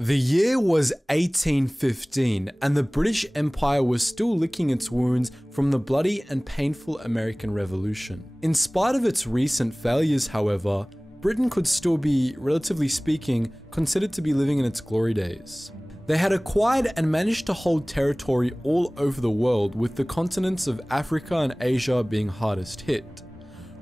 The year was 1815, and the British Empire was still licking its wounds from the bloody and painful American Revolution. In spite of its recent failures, however, Britain could still be, relatively speaking, considered to be living in its glory days. They had acquired and managed to hold territory all over the world, with the continents of Africa and Asia being hardest hit.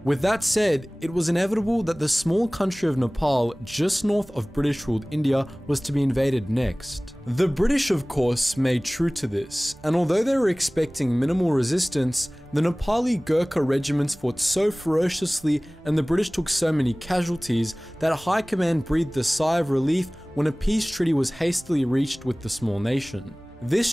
With that said, it was inevitable that the small country of Nepal, just north of British ruled India, was to be invaded next. The British, of course, made true to this, and although they were expecting minimal resistance, the Nepali Gurkha regiments fought so ferociously and the British took so many casualties that High Command breathed a sigh of relief when a peace treaty was hastily reached with the small nation. This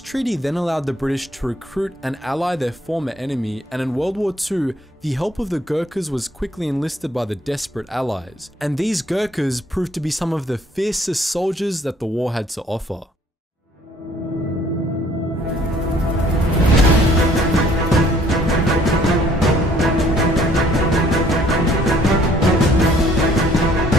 treaty then allowed the British to recruit and ally their former enemy, and in World War II, the help of the Gurkhas was quickly enlisted by the desperate allies, and these Gurkhas proved to be some of the fiercest soldiers that the war had to offer.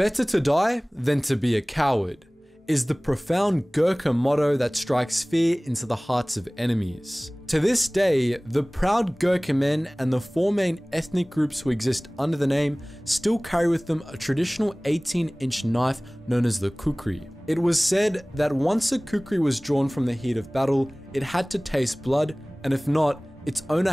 Better to die than to be a coward is the profound Gurkha motto that strikes fear into the hearts of enemies. To this day, the proud Gurkha men and the four main ethnic groups who exist under the name still carry with them a traditional 18 inch knife known as the kukri. It was said that once a kukri was drawn from the heat of battle, it had to taste blood, and if not, its owner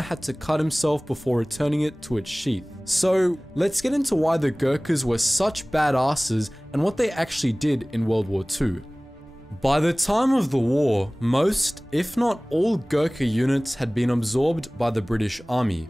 had to cut himself before returning it to its sheath. So let's get into why the Gurkhas were such badasses and what they actually did in World War II. By the time of the war, most, if not all Gurkha units had been absorbed by the British Army.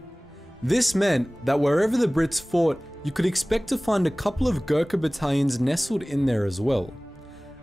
This meant that wherever the Brits fought, you could expect to find a couple of Gurkha battalions nestled in there as well.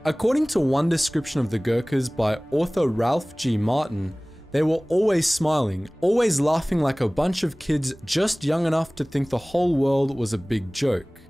According to one description of the Gurkhas by author Ralph G. Martin, they were always smiling, always laughing like a bunch of kids just young enough to think the whole world was a big joke.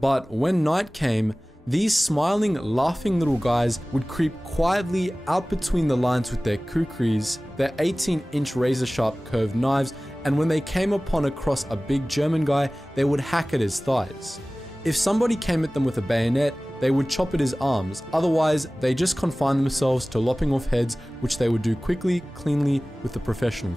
But when night came, these smiling, laughing little guys would creep quietly out between the lines with their kukris, their 18 inch razor sharp curved knives, and when they came upon across a big German guy, they would hack at his thighs. If somebody came at them with a bayonet, they would chop at his arms, otherwise they just confined themselves to lopping off heads which they would do quickly, cleanly, with a professional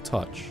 touch.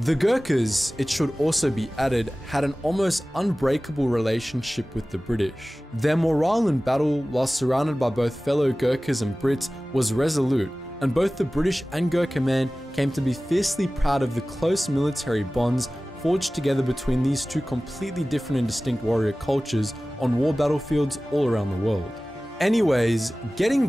The Gurkhas, it should also be added, had an almost unbreakable relationship with the British. Their morale in battle, while surrounded by both fellow Gurkhas and Brits, was resolute, and both the British and Gurkha men came to be fiercely proud of the close military bonds forged together between these two completely different and distinct warrior cultures on war battlefields all around the world. Anyways, getting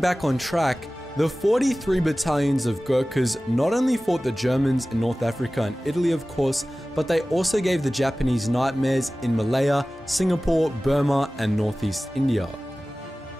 back on track, the 43 battalions of Gurkhas not only fought the Germans in North Africa and Italy of course, but they also gave the Japanese nightmares in Malaya, Singapore, Burma and Northeast India.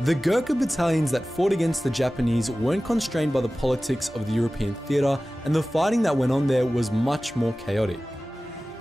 The Gurkha battalions that fought against the Japanese weren't constrained by the politics of the European theatre and the fighting that went on there was much more chaotic.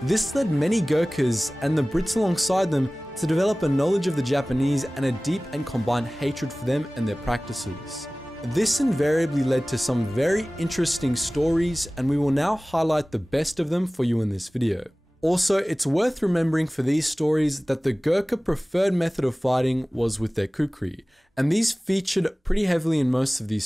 This led many Gurkhas and the Brits alongside them to develop a knowledge of the Japanese and a deep and combined hatred for them and their practices. This invariably led to some very interesting stories and we will now highlight the best of them for you in this video. Also, it's worth remembering for these stories that the Gurkha preferred method of fighting was with their kukri, and these featured pretty heavily in most of these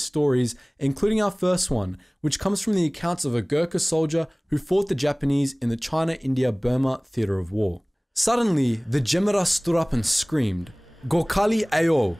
stories, including our first one, which comes from the accounts of a Gurkha soldier who fought the Japanese in the China-India-Burma theatre of war. Suddenly, the Jemadar stood up and screamed, Gorkhali Ayo!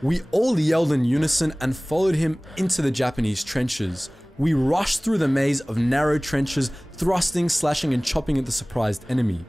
We all yelled in unison and followed him into the Japanese trenches, we rushed through the maze of narrow trenches, thrusting, slashing and chopping at the surprised enemy.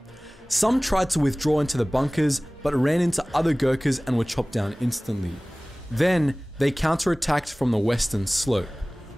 Some tried to withdraw into the bunkers, but ran into other Gurkhas and were chopped down instantly. Then, they counterattacked from the western slope.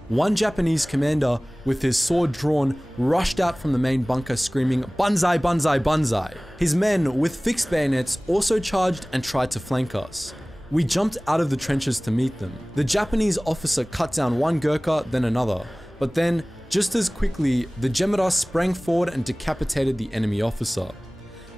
One Japanese commander, with his sword drawn, rushed out from the main bunker screaming, Banzai, Banzai, Banzai. His men, with fixed bayonets, also charged and tried to flank us. We jumped out of the trenches to meet them. The Japanese officer cut down one Gurkha, then another. But then, just as quickly, the Jemadar sprang forward and decapitated the enemy officer.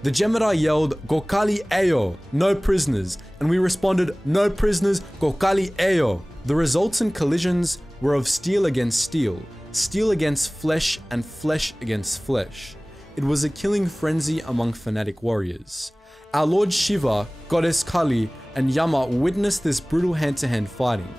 The Jemadar yelled, Gorkhali Ayo, no prisoners, and we responded, no prisoners, Gorkhali Ayo. The resultant collisions were of steel against steel, steel against flesh, and flesh against flesh. It was a killing frenzy among fanatic warriors. Our Lord Shiva, Goddess Kali, and Yama witnessed this brutal hand to hand fighting.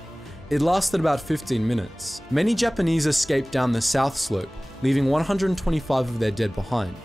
It lasted about 15 minutes. Many Japanese escaped down the south slope, leaving 125 of their dead behind.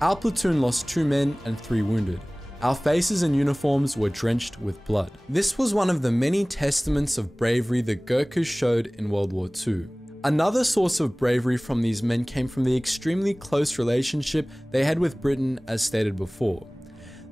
Our platoon lost two men and three wounded. Our faces and uniforms were drenched with blood. This was one of the many testaments of bravery the Gurkhas showed in World War II. Another source of bravery from these men came from the extremely close relationship they had with Britain as stated before.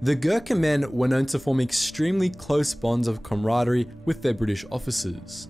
The Gurkha men were known to form extremely close bonds of camaraderie with their British officers.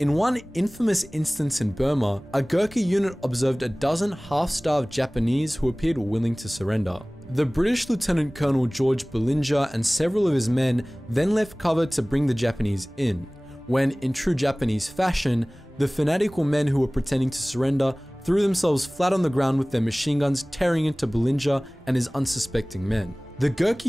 In one infamous instance in Burma, a Gurkha unit observed a dozen half-starved Japanese who appeared willing to surrender. The British Lieutenant Colonel George Bullinger and several of his men then left cover to bring the Japanese in, when, in true Japanese fashion, the fanatical men who were pretending to surrender threw themselves flat on the ground with their machine guns tearing into Bullinger and his unsuspecting men. The Gurkha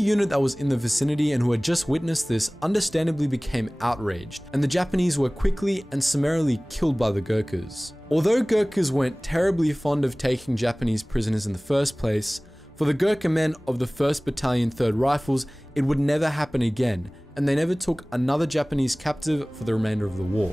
unit that was in the vicinity and who had just witnessed this understandably became outraged, and the Japanese were quickly and summarily killed by the Gurkhas. Although Gurkhas weren't terribly fond of taking Japanese prisoners in the first place, for the Gurkha men of the 1st Battalion 3rd Rifles, it would never happen again, and they never took another Japanese captive for the remainder of the war.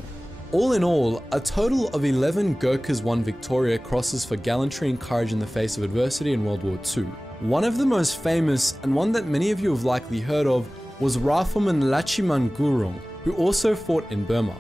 All in all, a total of 11 Gurkhas won Victoria Crosses for gallantry and courage in the face of adversity in World War II. One of the most famous, and one that many of you have likely heard of, was Rifleman Lachhiman Gurung, who also fought in Burma.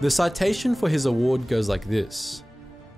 The citation for his award goes like this.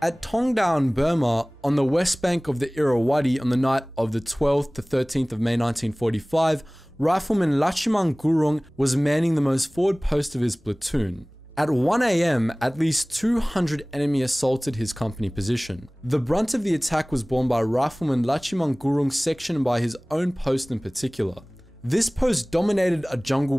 At Taungdaw in Burma, on the west bank of the Irrawaddy on the night of the 12th to 13th of May 1945, Rifleman Lachhiman Gurung was manning the most forward post of his platoon. At 1am, at least 200 enemy assaulted his company position. The brunt of the attack was borne by Rifleman Lachhiman Gurung's section and by his own post in particular. This post dominated a jungle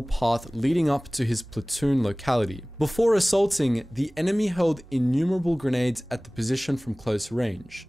path leading up to his platoon locality. Before assaulting, the enemy hurled innumerable grenades at the position from close range.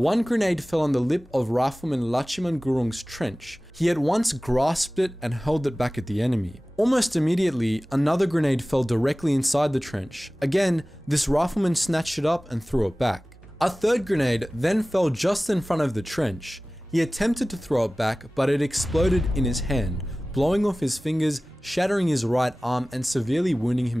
One grenade fell on the lip of Rifleman Lachhiman Gurung's trench. He at once grasped it and hurled it back at the enemy. Almost immediately, another grenade fell directly inside the trench. Again, this rifleman snatched it up and threw it back. A third grenade then fell just in front of the trench. He attempted to throw it back, but it exploded in his hand, blowing off his fingers, shattering his right arm and severely wounding him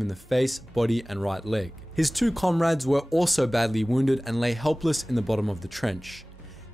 in the face, body and right leg. His two comrades were also badly wounded and lay helpless in the bottom of the trench.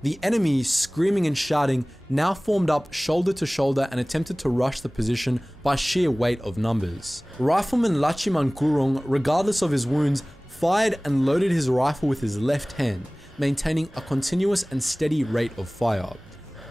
The enemy, screaming and shouting, now formed up shoulder to shoulder and attempted to rush the position by sheer weight of numbers. Rifleman Lachhiman Gurung, regardless of his wounds, fired and loaded his rifle with his left hand, maintaining a continuous and steady rate of fire.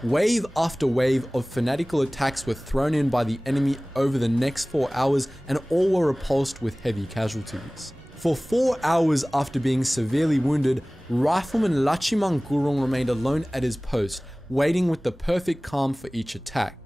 Wave after wave of fanatical attacks were thrown in by the enemy over the next four hours and all were repulsed with heavy casualties. For four hours after being severely wounded, Rifleman Lachhiman Gurung remained alone at his post, waiting with the perfect calm for each attack,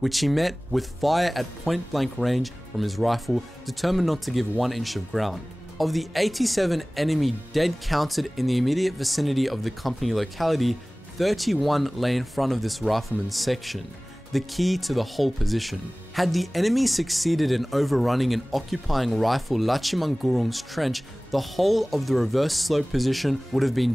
which he met with fire at point blank range from his rifle, determined not to give one inch of ground. Of the 87 enemy dead counted in the immediate vicinity of the company locality, 31 lay in front of this rifleman's section, the key to the whole position. Had the enemy succeeded in overrunning and occupying rifle Lachhiman Gurung's trench, the whole of the reverse slope position would have been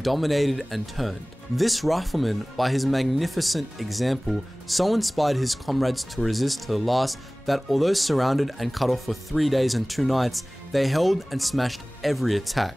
dominated and turned. This rifleman, by his magnificent example, so inspired his comrades to resist to the last that although surrounded and cut off for three days and two nights, they held and smashed every attack.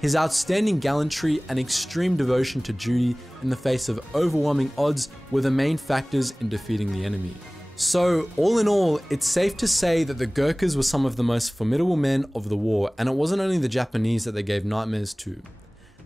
His outstanding gallantry and extreme devotion to duty in the face of overwhelming odds were the main factors in defeating the enemy. So, all in all, it's safe to say that the Gurkhas were some of the most formidable men of the war, and it wasn't only the Japanese that they gave nightmares to.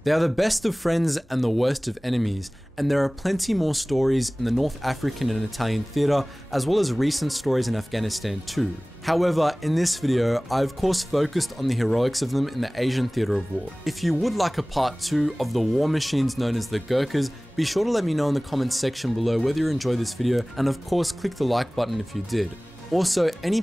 They are the best of friends and the worst of enemies, and there are plenty more stories in the North African and Italian theatre, as well as recent stories in Afghanistan too. However, in this video, I of course focused on the heroics of them in the Asian theatre of war. If you would like a part 2 of the war machines known as the Gurkhas, be sure to let me know in the comments section below whether you enjoyed this video, and of course click the like button if you did. Also, any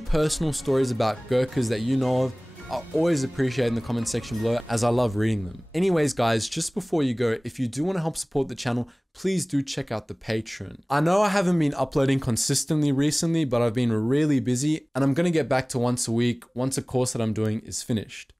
personal stories about Gurkhas that you know of, I always appreciate in the comment section below as I love reading them. Anyways guys, just before you go, if you do want to help support the channel, please do check out the Patreon. I know I haven't been uploading consistently recently, but I've been really busy and I'm going to get back to once a week once a course that I'm doing is finished.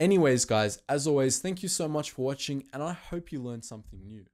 Anyways, guys, as always, thank you so much for watching, and I hope you learned something new.